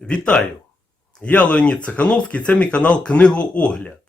Вітаю! Я Леонід Цехановський, це мій канал Книгоогляд.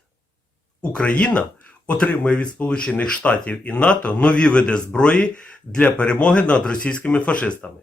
Україна отримує від Сполучених Штатів і НАТО нові види зброї для перемоги над російськими фашистами.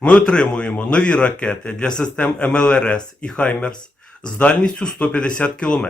Ми отримуємо нові ракети для систем МЛРС і Хаймерс з дальністю 150 км.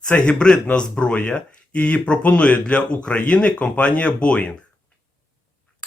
Це гібридна зброя і її пропонує для України компанія Boeing.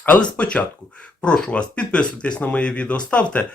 Але спочатку прошу вас підписуйтесь на моє відео, ставте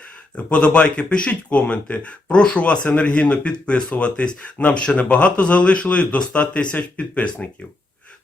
подобайки, пишіть коменти. Прошу вас енергійно підписуватись. Нам ще небагато залишилось до 100 тисяч підписників.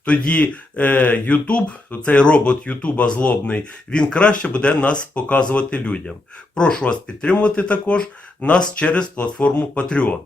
Тоді е, YouTube, цей робот Ютуба злобний, він краще буде нас показувати людям. Прошу вас підтримувати також нас через платформу Patreon.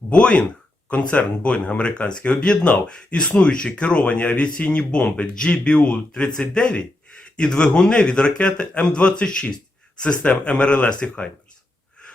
Boeing, концерн Boeing американський, об'єднав існуючі керовані авіаційні бомби GBU-39 і двигуни від ракети М26 систем МРЛС і Хаймерс.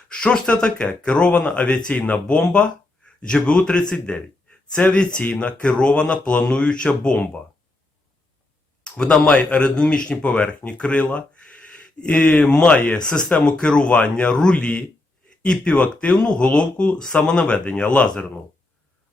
Що ж це таке керована авіаційна бомба GBU-39? Це авіаційна керована плануюча бомба. Вона має аеродинамічні поверхні крила, і має систему керування рулі і півактивну головку самонаведення лазерну.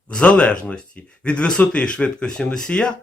В залежності від висоти і швидкості носія,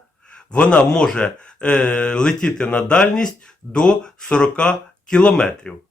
вона може е, летіти на дальність до 40 кілометрів.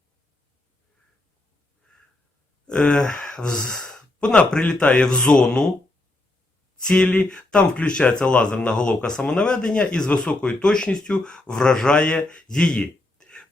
Е, вона прилітає в зону цілі, там включається лазерна головка самонаведення і з високою точністю вражає її.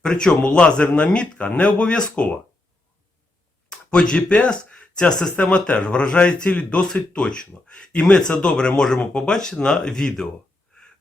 Причому лазерна мітка не обов'язкова. По GPS ця система теж вражає цілі досить точно. І ми це добре можемо побачити на відео.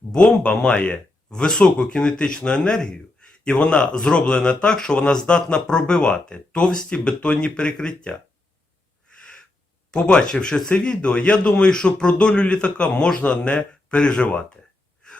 Бомба має високу кінетичну енергію, і вона зроблена так, що вона здатна пробивати товсті бетонні перекриття. Побачивши це відео, я думаю, що про долю літака можна не переживати.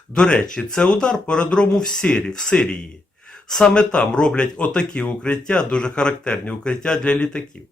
До речі, це удар по аеродрому в Сирії, в Сирії. Саме там роблять отакі укриття, дуже характерні укриття для літаків.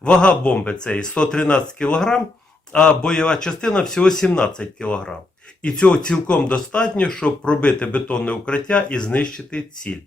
Вага бомби цієї 113 кг, а бойова частина всього 17 кг. І цього цілком достатньо, щоб пробити бетонне укриття і знищити ціль.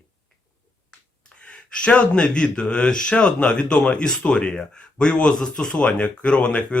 Ще, одне відео, е, ще одна відома історія бойового застосування керованих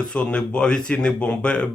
авіаційних, бомб е,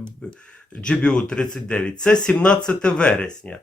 GBU-39 це 17 вересня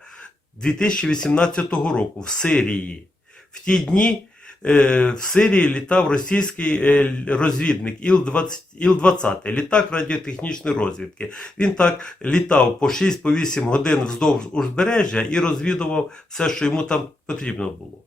2018 року в Сирії. В ті дні в Сирії літав російський е, розвідник Іл-20, Іл-20, літак радіотехнічної розвідки. Він так літав по 6-8 годин вздовж узбережжя і розвідував все, що йому там потрібно було.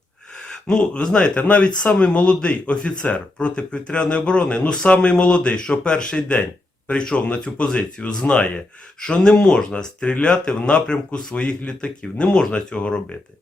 Ну, ви знаєте, навіть самий молодий офіцер протиповітряної оборони, ну самий молодий, що перший день прийшов на цю позицію, знає, що не можна стріляти в напрямку своїх літаків. Не можна цього робити.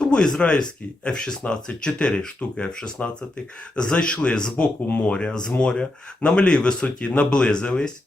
Тому ізраїльський F-16, 4 штуки F-16 зайшли з боку моря, з моря, на малій висоті наблизились,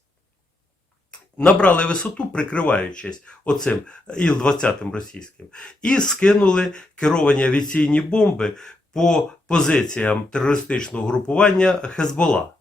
набрали висоту, прикриваючись оцим Іл-20 російським, і скинули керовані авіаційні бомби по позиціям терористичного групування Хезбола.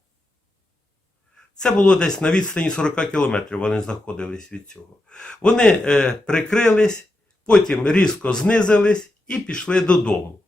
Це було десь на відстані 40 кілометрів вони знаходились від цього. Вони е, прикрились, потім різко знизились і пішли додому.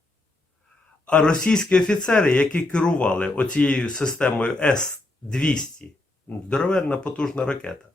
А російські офіцери, які керували оцією системою С-200, здоровенна потужна ракета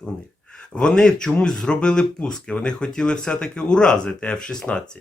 у них, вони чомусь зробили пуски. Вони хотіли все-таки уразити F-16.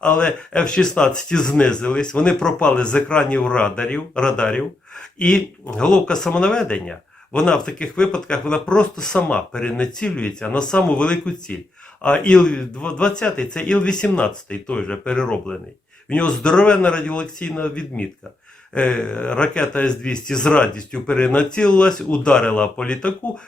Але F-16 знизились, вони пропали з екранів радарів, радарів, і головка самонаведення, вона в таких випадках вона просто сама перенацілюється на саму велику ціль. А Іл-20 це Іл-18, той же перероблений. В нього здоровенна радіолакційна відмітка. Е, Ракета С-200 з радістю перенацілилась, ударила по літаку.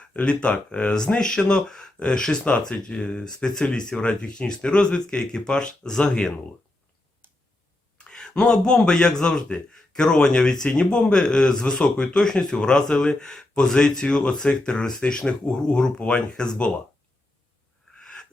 Літак е, знищено. Е, 16 е, спеціалістів радіотехнічної розвідки, екіпаж загинуло. Ну а бомби, як завжди, керовані авіаційні бомби з високою точністю вразили позицію оцих терористичних угрупувань Хезбола.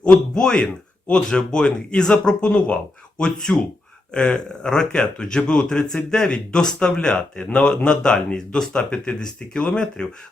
От Боїнг, отже, Боїнг і запропонував оцю е, ракету GBU-39 доставляти на, на дальність до 150 км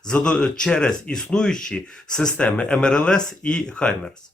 задо- через існуючі системи МРЛС і Хаймерс.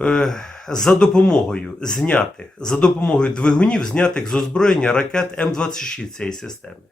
е, за допомогою знятих, за допомогою двигунів, знятих з озброєння ракет М26 цієї системи.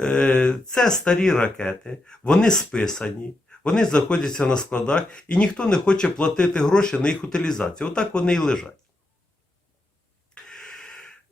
Е, Це старі ракети, вони списані, вони знаходяться на складах, і ніхто не хоче платити гроші на їх утилізацію. Отак вони і лежать.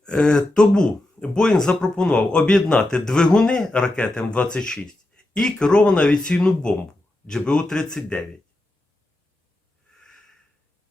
Е, Тому Боїнг запропонував об'єднати двигуни ракети М26 і керовану авіаційну бомбу GBU-39.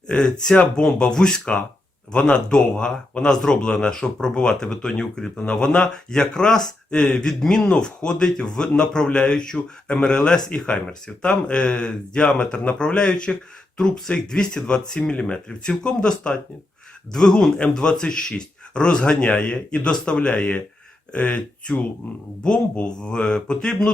Е, Ця бомба вузька, вона довга, вона зроблена, щоб пробивати бетонні укріплення. Вона якраз е, відмінно входить в направляючу МРЛС і Хаймерсів. Там е, діаметр направляючих труб цих 227 мм. Цілком достатньо. Двигун М26 розганяє і доставляє е, цю бомбу в потрібну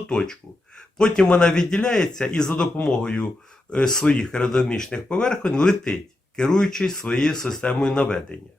точку. Потім вона відділяється і за допомогою е, своїх аеродинамічних поверхонь летить, керуючись своєю системою наведення.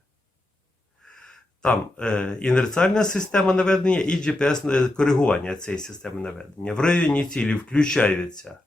Там е, інерціальна система наведення і GPS-коригування цієї системи наведення. В районі цілі включаються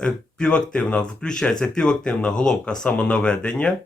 е, півактивна, включається півактивна головка самонаведення.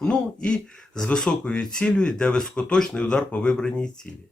Ну і з високою цілею йде високоточний удар по вибраній цілі.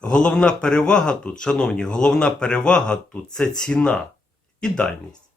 Головна перевага тут, шановні, головна перевага тут це ціна і дальність.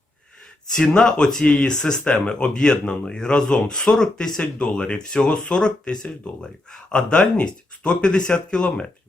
Ціна оцієї системи об'єднаної разом 40 тисяч доларів, всього 40 тисяч доларів, а дальність 150 кілометрів.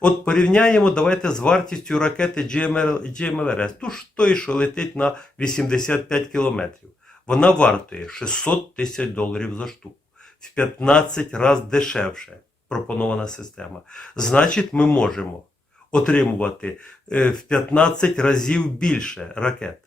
От порівняємо, давайте з вартістю ракети GML, GMLRS, ту ж той, що летить на 85 кілометрів. Вона вартує 600 тисяч доларів за штуку. В 15 разів дешевше пропонована система. Значить, ми можемо отримувати е, в 15 разів більше ракет.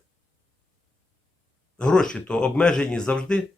Гроші то обмежені завжди.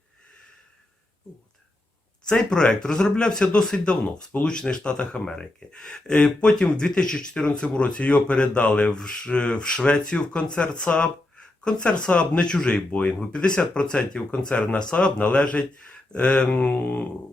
Цей проект розроблявся досить давно в Сполучених Штатах Америки. Е, Потім в 2014 році його передали в Швецію в концерт Saab. Концерт Saab не чужий Боїнгу. 50% концерна Saab належить ем.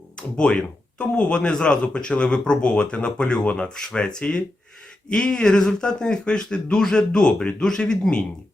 Тому вони зразу почали випробовувати на полігонах в Швеції. І результати в них вийшли дуже добрі, дуже відмінні.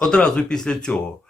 Одразу після цього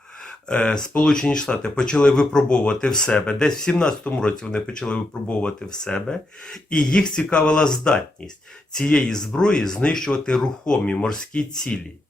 е, Сполучені Штати почали випробовувати в себе. Десь в 17-му році вони почали випробовувати в себе, і їх цікавила здатність цієї зброї знищувати рухомі морські цілі.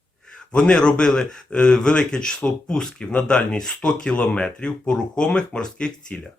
Вони робили е, велике число пусків на дальність 100 кілометрів по рухомих морських цілях.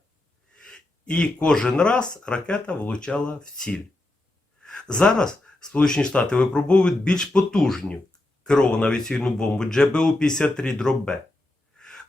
І кожен раз ракета влучала в ціль. Зараз Сполучені Штати випробовують більш потужну керовану авіаційну бомбу GBU-53 дроб Б.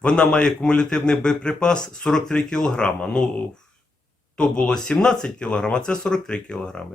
Вона має кумулятивний боєприпас 43 кг. Ну, то було 17 кг, а це 43 кг.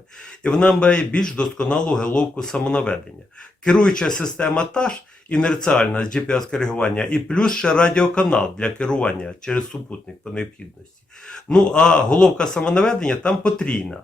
І вона має більш досконалу головку самонаведення. Керуюча система та ж інерціальна з GPS-коригування, і плюс ще радіоканал для керування через супутник по необхідності. Ну, а головка самонаведення там потрійна.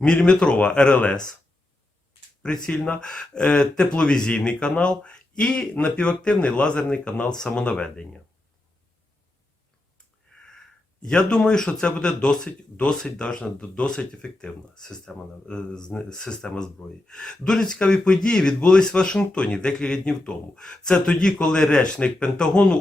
Міліметрова РЛС прицільна, е, тепловізійний канал і напівактивний лазерний канал самонаведення. Я думаю, що це буде досить, досить, досить ефективна система, е, система зброї. Дуже цікаві події відбулись в Вашингтоні декілька днів тому. Це тоді, коли речник Пентагону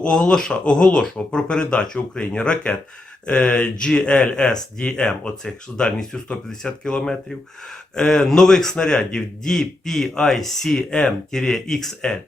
оголошував про передачу Україні ракет GLSDM, оцих з дальністю 150 кілометрів, е, нових снарядів DPICM-XL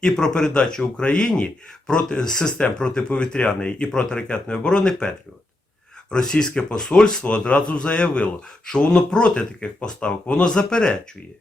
і про передачу Україні проти, систем протиповітряної і протиракетної оборони Петріот. Російське посольство одразу заявило, що воно проти таких поставок, воно заперечує.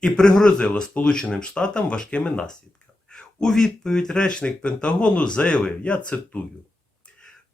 І пригрозило Сполученим Штатам важкими наслідками. У відповідь речник Пентагону заявив: я цитую.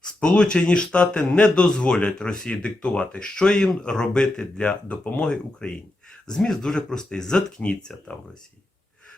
Сполучені Штати не дозволять Росії диктувати, що їм робити для допомоги Україні. Зміст дуже простий: заткніться там в Росії.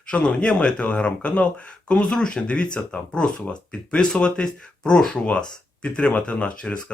Шановні, я маю телеграм-канал. Кому зручно, дивіться там. Прошу вас підписуватись, прошу вас підтримати нас через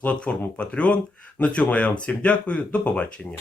платформу Patreon. На цьому я вам всім дякую. До побачення.